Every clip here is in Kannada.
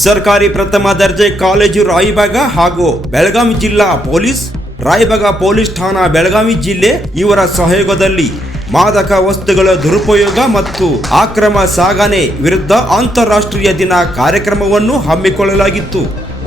ಸರ್ಕಾರಿ ಪ್ರಥಮ ದರ್ಜೆ ಕಾಲೇಜು ರಾಯಬಾಗ ಹಾಗೂ ಬೆಳಗಾವಿ ಜಿಲ್ಲಾ ಪೊಲೀಸ್, ರಾಯಬಾಗ ಪೊಲೀಸ್ ಠಾಣಾ ಬೆಳಗಾವಿ ಜಿಲ್ಲೆ ಇವರ ಸಹಯೋಗದಲ್ಲಿ ಮಾದಕ ವಸ್ತುಗಳ ದುರುಪಯೋಗ ಮತ್ತು ಆಕ್ರಮ ಸಾಗಣೆ ವಿರುದ್ಧ ಅಂತಾರಾಷ್ಟ್ರೀಯ ದಿನ ಕಾರ್ಯಕ್ರಮವನ್ನು ಹಮ್ಮಿಕೊಳ್ಳಲಾಗಿತ್ತು.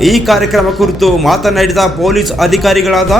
ಈ ಕಾರ್ಯಕ್ರಮ ಕುರಿತು ಮಾತನಾಡಿದ ಪೊಲೀಸ್ ಅಧಿಕಾರಿಗಳಾದ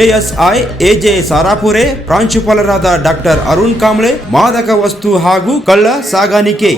ಎಎಸ್ಐ, ಎಜೆ ಸಾರಾಪುರೆ, ಪ್ರಾಂಶುಪಾಲರಾದ ಡಾಕ್ಟರ್ ಅರುಣ್ ಕಾಂಬ್ಳೆ, ಮಾದಕ ವಸ್ತು ಹಾಗೂ ಕಳ್ಳ ಸಾಗಾಣಿಕೆ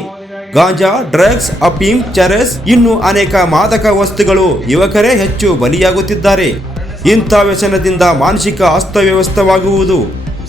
ಗಾಂಜಾ, ಡ್ರಗ್ಸ್ ಅಪೀಮ್ ಚರಸ್, ಇನ್ನು ಅನೇಕ ಮಾದಕ ವಸ್ತುಗಳು ಯುವಕರೇ ಹೆಚ್ಚು ಬಲಿಯಾಗುತ್ತಿದ್ದಾರೆ. ಇಂಥ ವ್ಯಸನದಿಂದ ಮಾನಸಿಕ ಅಸ್ತವ್ಯವಸ್ಥವಾಗುವುದು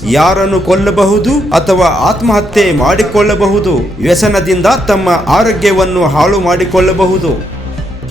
ಯಾರನ್ನು ಕೊಲ್ಲಬಹುದು ಅಥವಾ ಆತ್ಮಹತ್ಯೆ ಮಾಡಿಕೊಳ್ಳಬಹುದು, ವ್ಯಸನದಿಂದ ತಮ್ಮ ಆರೋಗ್ಯವನ್ನು ಹಾಳು ಮಾಡಿಕೊಳ್ಳಬಹುದು.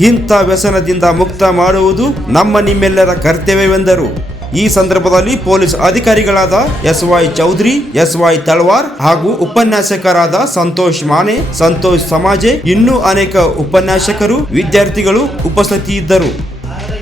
ಇಂಥ ವ್ಯಸನದಿಂದ ಮುಕ್ತ ಮಾಡುವುದು ನಮ್ಮ ನಿಮ್ಮೆಲ್ಲರ ಕರ್ತವ್ಯವೆಂದರು. ಈ ಸಂದರ್ಭದಲ್ಲಿ ಪೊಲೀಸ್ ಅಧಿಕಾರಿಗಳಾದ S Y Chaudhari S Y Talwar ಹಾಗೂ ಉಪನ್ಯಾಸಕರಾದ ಸಂತೋಷ್ ಮಾನೆ, ಸಂತೋಷ್ ಸಮಾಜೆ, ಇನ್ನೂ ಅನೇಕ ಉಪನ್ಯಾಸಕರು, ವಿದ್ಯಾರ್ಥಿಗಳು ಉಪಸ್ಥಿತಿಯಿದ್ದರು.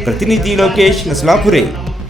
ಪ್ರತಿನಿಧಿ ಲೋಕೇಶ್ ನಸ್ಲಾಪುರೆ.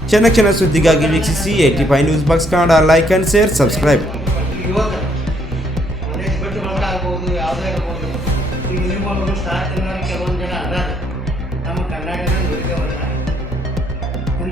ಕ್ಷಣ ಕ್ಷಣ ಸುದ್ದಿಗಾಗಿ ವೀಕ್ಷಿಸಿ eighty five news box Kannada, like and share, subscribe.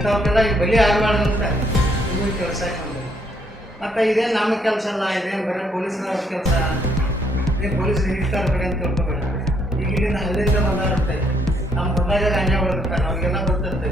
ಇಂಥವಕ್ಕೆಲ್ಲ ಈ ಬಲಿ ಆಗಬಾರ್ದು ಅಂತ ಇವು ಕೆಲಸ ಮತ್ತು ಇದೇನು ನಮ್ಮ ಕೆಲಸ ಅಲ್ಲ, ಇದೇನು ಬರೀ ಪೊಲೀಸ್ನವ್ರ ಕೆಲಸ? ಇದೇ ಪೊಲೀಸ್ ಹಿಡಿತಾರ ಕಡೆ ಅಂತ ತಿಳ್ಕೊಬೇಡ. ಈಗ ಇಲ್ಲಿಂದ ಹಳ್ಳಿಯಿಂದ ಬಂದಾರುತ್ತೆ ನಮ್ಮ ಹೊಲದಾಗ ಗಾಂಜಾ ಹೊಡೆದಿರ್ತಾರೆ ಅವ್ರಿಗೆಲ್ಲ ಗೊತ್ತಿರ್ತೈತೆ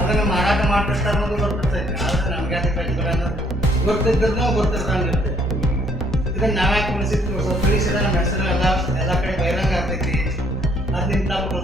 ಅದನ್ನು ಮಾರಾಟ ಮಾಡ್ತಿರ್ತಾರೆ ಅನ್ನೋದು ಗೊತ್ತಿರ್ತೈತೆ ಆದರೆ ನಮ್ಗೆ ಯಾಕೆ ಕಚ್ಬೇಡ ಅನ್ನೋದು ಗೊತ್ತಿದ್ರೂ ಗೊತ್ತಿರ್ದಂಗಿರ್ತೈತೆ ಇದನ್ನ ನಾವ್ಯಾಕೆ ಉಳಿಸಿತ್ತು ಸ್ವಲ್ಪ ತಿಳಿಸಿದ್ರೆ ನಮ್ಮ ಹೆಸರು ಎಲ್ಲ ಎಲ್ಲ ಕಡೆ ಬಹಿರಂಗ ಆಗ್ತೈತಿ. ಅದು ನಿಮ್ಮ ತಪ್ಪು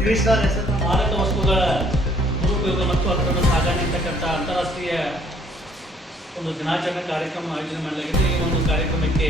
ತಿಳಿಸಿದವ್ರ ಹೆಸರು ಮಾರಾಟ ವಸ್ತುಗಳ ದುರುಪಯೋಗ ಮತ್ತು ಅದರನ್ನು ಸಾಗಣೆ ಅಂತಕ್ಕಂಥ ಅಂತಾರಾಷ್ಟ್ರೀಯ ಒಂದು ದಿನಾಚರಣೆ ಕಾರ್ಯಕ್ರಮ ಆಯೋಜನೆ ಮಾಡಲಾಗಿದೆ. ಈ ಒಂದು ಕಾರ್ಯಕ್ರಮಕ್ಕೆ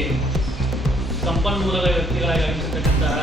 ಸಂಪನ್ಮೂಲದ ವ್ಯಕ್ತಿಗಳಾಗಿ ಆಗಿರ್ತಕ್ಕಂತಹ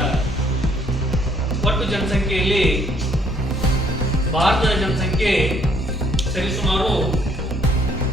ಒಟ್ಟು ಜನಸಂಖ್ಯೆಯಲ್ಲಿ ಭಾರತದ ಜನಸಂಖ್ಯೆ ಸರಿಸುಮಾರು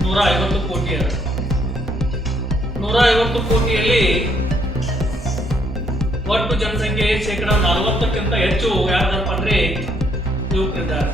ನೂರ ಐವತ್ತು ಕೋಟಿ ಅದ ನೂರ ಐವತ್ತು ಕೋಟಿಯಲ್ಲಿ ಒಟ್ಟು ಜನಸಂಖ್ಯೆ ಶೇಕಡ ನಲವತ್ತಕ್ಕಿಂತ ಹೆಚ್ಚು ಯಾರದಪ್ಪ ಅಂದ್ರೆ ಯುವಕರಿದ್ದಾರೆ.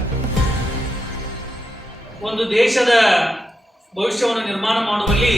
ಒಂದು ದೇಶದ ಭವಿಷ್ಯವನ್ನು ನಿರ್ಮಾಣ ಮಾಡುವಲ್ಲಿ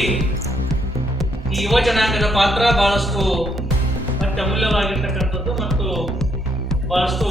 ಈ ಯುವ ಜನಾಂಗದ ಪಾತ್ರ ಬಹಳಷ್ಟು ಅತ್ಯಮೂಲ್ಯವಾಗಿರ್ತಕ್ಕಂಥದ್ದು ಮತ್ತು ಬಹಳಷ್ಟು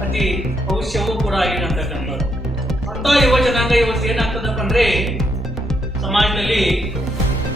ಅತಿ ಭವಿಷ್ಯವೂ ಕೂಡ ಆಗಿದೆ ಅಂಥ ಯುವ ಜನಾಂಗ ಇವತ್ತು ಏನಾಗ್ತದಪ್ಪ ಅಂದ್ರೆ ಸಮಾಜದಲ್ಲಿ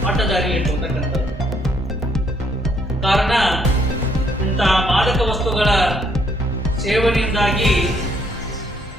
ಆಟದಾರಿ ಇಟ್ಟಿರ್ತಕ್ಕಂಥದ್ದು ಕಾರಣ ಇಂತಹ ಮಾದಕ ವಸ್ತುಗಳ ಸೇವನೆಯಿಂದಾಗಿ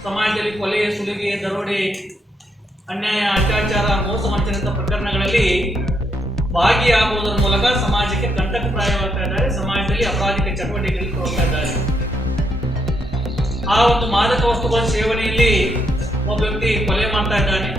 ಸಮಾಜದಲ್ಲಿ ಕೊಲೆ, ಸುಲಿಗೆ, ದರೋಡೆ, ಅನ್ಯಾಯ, ಅತ್ಯಾಚಾರ, ಮೋಸ ವಂಚನೆಂಥ ಪ್ರಕರಣಗಳಲ್ಲಿ ಭಾಗಿಯಾಗುವುದರ ಮೂಲಕ ಸಮಾಜಕ್ಕೆ ಕಂಟಕಪ್ರಾಯವಾಗ್ತಾ ಇದ್ದಾರೆ. ಸಮಾಜದಲ್ಲಿ ಅಪರಾಧಿಕ ಚಟುವಟಿಕೆಗಳಲ್ಲಿ ಹೋಗ್ತಾ ಇದ್ದಾರೆ. ಆ ಒಂದು ಮಾದಕ ವಸ್ತುಗಳ ಸೇವನೆಯಲ್ಲಿ ಒಬ್ಬ ವ್ಯಕ್ತಿ ಕೊಲೆ ಮಾಡ್ತಾ ಇದ್ದಾನೆ.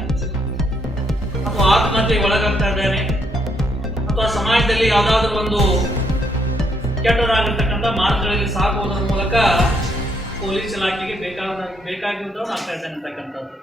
ಅಥವಾ ಆತ್ಮಹತ್ಯೆಗೆ ಒಳಗಾಗ್ತಾ ಇದ್ದಾನೆ. ಅಥವಾ ಸಮಾಜದಲ್ಲಿ ಯಾವುದಾದ್ರೂ ಒಂದು ಕೆಟ್ಟದಾಗಿರ್ತಕ್ಕಂಥ ಮಾರ್ಗಗಳಲ್ಲಿ ಸಾಕುವುದರ ಮೂಲಕ ಪೊಲೀಸ್ ಇಲಾಖೆಗೆ ಬೇಕಾದ ಬೇಕಾಗಿರುವುದನ್ನು ಆಗ್ತಾ ಇದ್ದಾನೆ ಅಂತಕ್ಕಂಥದ್ದು.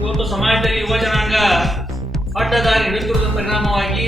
ಇವತ್ತು ಸಮಾಜದಲ್ಲಿ ಯುವ ಜನಾಂಗ ಅಡ್ಡದಾರಿ ಹಿಡಿದಿರುವುದರ ಪರಿಣಾಮವಾಗಿ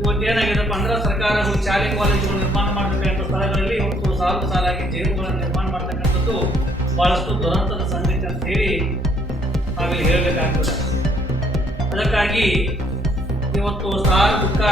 ಇವತ್ತು ಏನಾಗಿದೆಪ್ಪ ಅಂದ್ರೆ ಸರ್ಕಾರಗಳು ಶಾಲೆ ಕಾಲೇಜುಗಳು ನಿರ್ಮಾಣ ಮಾಡತಕ್ಕಂಥ ಸ್ಥಳಗಳಲ್ಲಿ ಇವತ್ತು ಸಾಲು ಸಾಲಾಗಿ ಜೈಲುಗಳನ್ನು ನಿರ್ಮಾಣ ಮಾಡ್ತಕ್ಕಂಥದ್ದು ಬಹಳಷ್ಟು ದುರಂತದ ಸಂಗತಿ ಅಂತ ಹೇಳಿ ನಾವಿಲ್ಲಿ ಹೇಳಬೇಕಾಗ್ತದೆ. ಅದಕ್ಕಾಗಿ ಇವತ್ತು ಸಾರ್ ಬುಕ್ಕ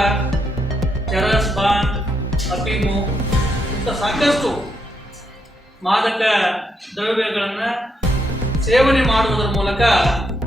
ಚರಸ್ ಬಾನ್ ಅಫೀಮು ಇಂಥ ಸಾಕಷ್ಟು ಮಾದಕ ದ್ರವ್ಯಗಳನ್ನ ಸೇವನೆ ಮಾಡುವುದರ ಮೂಲಕ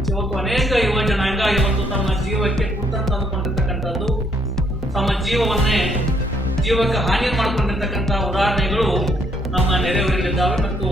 ಇವತ್ತು ಅನೇಕ ಯುವ ಜನಾಂಗ ಇವತ್ತು ತಮ್ಮ ಜೀವಕ್ಕೆ ಕುತ್ತಂತ ತಂದುಕೊಂಡಿರ್ತಕ್ಕಂಥದ್ದು. ತಮ್ಮ ಜೀವವನ್ನೇ ಜೀವಕ್ಕೆ ಹಾನಿ ಮಾಡಿಕೊಂಡಿರ್ತಕ್ಕಂಥ ಉದಾಹರಣೆಗಳು ನಮ್ಮ ನೆರೆಯವರಲ್ಲಿದ್ದಾವೆ ಮತ್ತು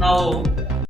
ನಾವು